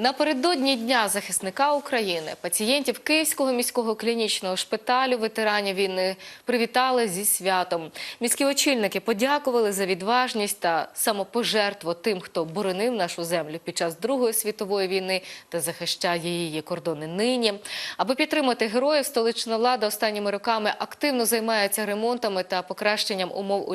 Напередодні Дня захисника України пацієнтів Київського міського клінічного шпиталю ветеранів війни привітали зі святом. Міські очільники подякували за відважність та самопожертву тим, хто боронив нашу землю під час Другої світової війни та захищає її кордони нині. Аби підтримати героїв, столична влада останніми роками активно займається ремонтами та покращенням умов у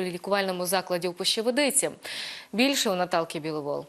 лікувальному закладі у Пущеводиці. Більше у Наталки Біловол.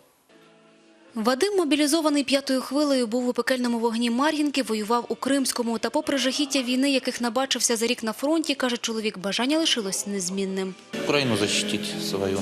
Вадим, мобілізований п'ятою хвилею, був у пекельному вогні Мар'їнки, воював у Кримському. Та попри жахіття війни, яких набачився за рік на фронті, каже чоловік, бажання лишилось незмінним. Украину защитить свою.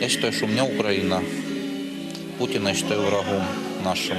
Я считаю, что у меня Украина. Путина я считаю врагом нашим.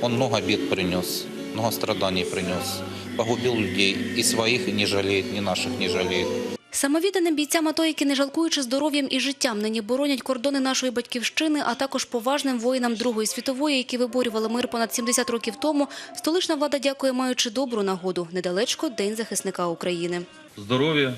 Он много бед принес, много страданий принес. Погубил людей. И своих не жалеет, ни наших не жалеет. Самовідданим бійцям АТО, які не жалкуючи здоров'ям і життям, нині боронять кордони нашої батьківщини, а також поважним воїнам Другої світової, які виборювали мир понад 70 років тому, столична влада дякує, маючи добру нагоду. Недалечко День захисника України. здоров'я,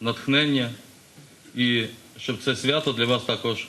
натхнення і щоб це свято для вас також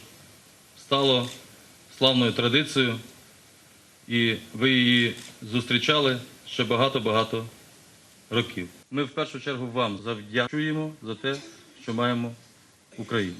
стало славною традицією, і ви її зустрічали ще багато-багато років. Ми в першу чергу вам завдячуємо за те, що маємо Україну.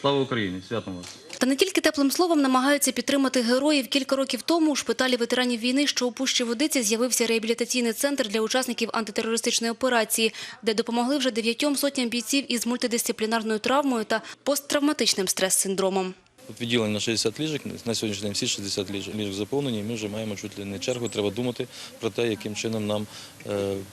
Слава Україні! Святом вас! Та не тільки теплим словом намагаються підтримати героїв. Кілька років тому у шпиталі ветеранів війни, що у Пущі Водиці, з'явився реабілітаційний центр для учасників антитерористичної операції, де допомогли вже дев'ятьом сотням бійців із мультидисциплінарною травмою та посттравматичним стрес-синдромом. Тут відділення на 60 ліжок, на сьогоднішній день всі 60 ліжок заповнені, і ми вже маємо чуть ли не чергу. Треба думати про те, яким чином нам е,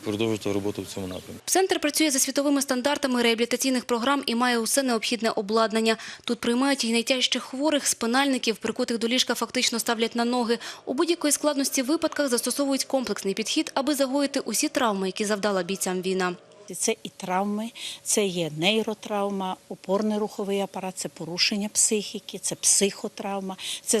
продовжувати роботу в цьому напрямку. Центр працює за світовими стандартами реабілітаційних програм і має усе необхідне обладнання. Тут приймають і найтяжчих хворих, спинальників, прикутих до ліжка фактично ставлять на ноги. У будь-якої складності випадках застосовують комплексний підхід, аби загоїти усі травми, які завдала бійцям війна. Це і травми, це є нейротравма, опорний руховий апарат, це порушення психіки, це психотравма, це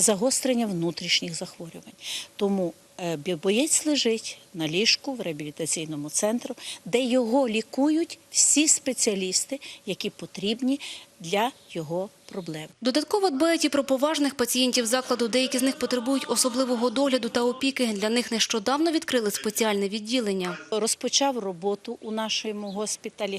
загострення внутрішніх захворювань. Тому е, боєць лежить на ліжку в реабілітаційному центрі, де його лікують всі спеціалісти, які потрібні для його проблем. Додатково дбають і про поважних пацієнтів закладу. Деякі з них потребують особливого догляду та опіки. Для них нещодавно відкрили спеціальне відділення. Розпочав роботу у нашому госпіталі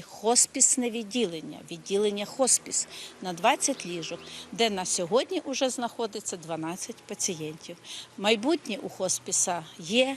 хоспісне відділення, відділення хоспіс на 20 ліжок, де на сьогодні вже знаходиться 12 пацієнтів. Майбутнє у хоспіса є,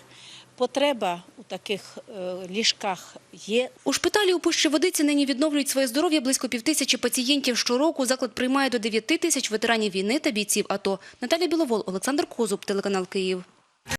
потреба у таких е, ліжках є. У шпиталі у Пущеводиці нині відновлюють своє здоров'я близько півтисячі пацієнтів. Щороку заклад приймає до 9 тисяч ветеранів війни та бійців АТО. Наталя Біловол, Олександр Козуб, телеканал Київ.